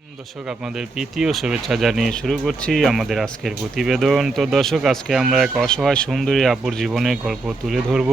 দর্শক আপনাদের প্রীতি ও শুভেচ্ছা জানিয়ে শুরু করছি আমাদের আজকের প্রতিবেদন। তো দর্শক আজকে আমরা এক অসহায় সুন্দরী আপুর জীবনের গল্প তুলে ধরব।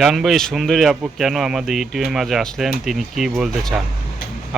জানব এই সুন্দরী আপু কেন আমাদের ইউটিউবের মাঝে আসলেন তিনি কি বলতে চান?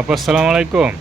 আপু আসসালামু আলাইকুম।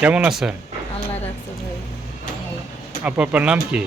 কেমন আছেন? আল্লাহ আপু আপনার নাম কি?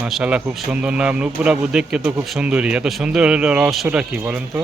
মাশাল্লাহ খুব সুন্দর নাম। নুপুর আপু দেখতে তো খুব সুন্দরী। এত সুন্দর রহস্যটা কি বলেন তো?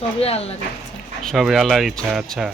সবই আল্লাহর ইচ্ছা। সবে আল্লাহর ইচ্ছা আচ্ছা।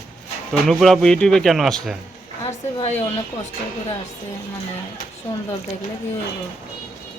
তো নুপুর আপু ইউটিউবে কেন আসলেন? আসছে ভাই অনেক কষ্ট করে আসছে। মানে সুন্দর দেখলে কি হইব?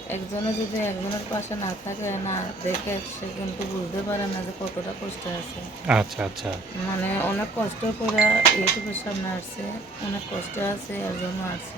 একজনে যদি একজনের পাশে না থাকে না দেখে সে কিন্তু বুঝতে পারে না যে কতটা কষ্ট আছে। আচ্ছা আচ্ছা। মানে অনেক কষ্ট করে ইউটিউবের সামনে আসছে অনেক কষ্ট আছে এর জন্য আসছে।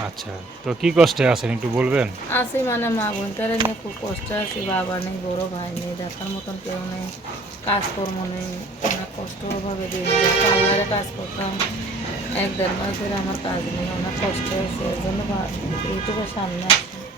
আচ্ছা তো কি কষ্টে আছেন একটু বলবেন? আছি মানে মা বোনটারে নিয়ে খুব কষ্ট আছি বাবা নেই বড় ভাই নেই দেখার মতন কেউ নেই কাজকর্ম নেই অনেক কষ্ট অভাবে দিন পার্লারে কাজ করতাম এক দেড় মাস ধরে আমার কাজ নেই অনেক কষ্ট হয়েছে এর জন্য ইউটিউবের সামনে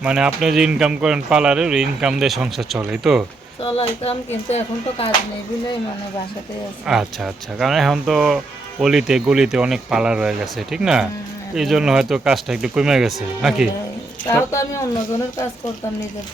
মানে আপনি যে ইনকাম করেন পার্লারে ওই ইনকাম দিয়ে সংসার চলে তো? চলাইতাম কিন্তু এখন তো কাজ নেই বলে মানে বাসাতে আছি। আচ্ছা আচ্ছা কারণ এখন তো অলিতে গলিতে অনেক পার্লার হয়ে গেছে ঠিক না? এই জন্য হয়তো কাজটা একটু কমে গেছে নাকি? তাও তো আমি অন্যজনের কাজ করতাম নিজের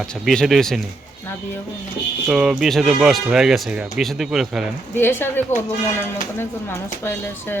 আচ্ছা বিয়ে সাথে হয়েছে নি না বিয়ে করিনি তো বিয়ে সাথে বয়স হয়ে গেছে গা বিয়ে সাথে করে ফেলেন? বিয়ে শাদি করব মনের মতন একজন মানুষ পাইলে সে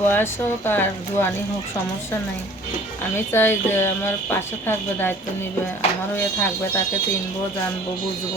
বয়স হোক আর জোয়ানি হোক সমস্যা নেই। আমি চাই যে আমার পাশে থাকবে দায়িত্ব নিবে আমার হয়ে থাকবে তাকে চিনবো জানব বুঝব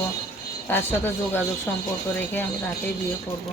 তার সাথে যোগাযোগ সম্পর্ক রেখে আমি তাকেই বিয়ে করব।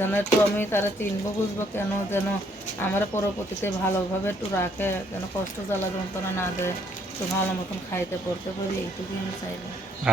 যেন একটু আমি তারা চিনবো বুঝব কেন যেন আমার পরবর্তীতে ভালোভাবে একটু রাখে যেন কষ্ট জ্বালা যন্ত্রণা না দেয় তো ভালো মতন খাইতে পড়তে পারি এইটুকুই আমি চাইব।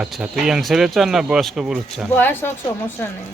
আচ্ছা তুই ইয়াং ছেলে চান না বয়স্ক পুরুষ চান? বয়স হোক সমস্যা নেই।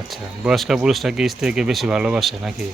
আচ্ছা বয়স্ক পুরুষটাকে স্ত্রীকে বেশি ভালোবাসে নাকি?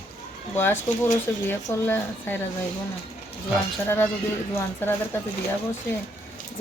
বয়স্ক পুরুষে বিয়ে করলে সাইরা যাইব না। জোয়ান ছাড়ারা যদি জোয়ান ছাড়াদের কাছে বিয়া বসে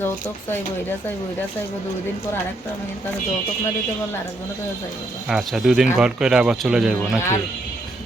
যৌতুক চাইব এটা চাইব এটা চাইব দুই দিন পর আরেকটা মেয়ের কাছে যৌতুক না দিতে পারলে আরেকজনের কাছে যাইবো না। আচ্ছা দুদিন ঘর করে আবার চলে যাব নাকি?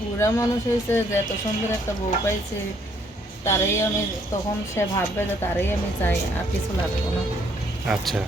বুড়া মানুষ হয়েছে যে এত সুন্দর একটা বউ পাইছে তারই আমি তখন সে ভাববে যে তারই আমি চাই আর কিছু লাগবে না। আচ্ছা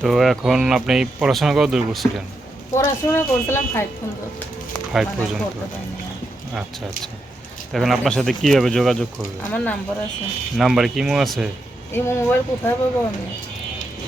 তো এখন আপনি পড়াশোনা কত দূর করছিলেন? পড়াশোনা করছিলাম ফাইভ পর্যন্ত। ফাইভ মানে পর্যন্ত। আচ্ছা আচ্ছা। তো এখন আপনার সাথে কীভাবে যোগাযোগ করবে? আমার নাম্বার আছে। নাম্বারে কিমো আছে? এই মোবাইল কোথায় পাবো আমি?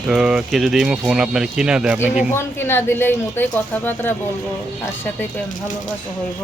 তো কে যদি ইমো ফোন আপনার কিনা দেয় আপনি কি ফোন কিনা দিলে এই মতোই কথাবার্তা বলব তার সাথে প্রেম ভালোবাসা হইব।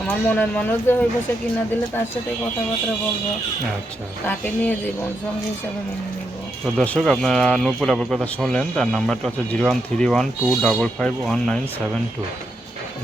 আমার মনের মানুষ যে হইব সে কিনা দিলে তার সাথে কথাবার্তা বলব। আচ্ছা। তাকে নিয়ে জীবন সঙ্গী হিসাবে মেনে নিব। তো দর্শক আপনারা নূপুর আবার কথা শুনলেন তার নাম্বারটা হচ্ছে zero one three one two double five one nine seven two.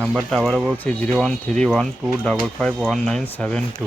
নাম্বারটা আবারও বলছি zero one three one two double five one nine seven two.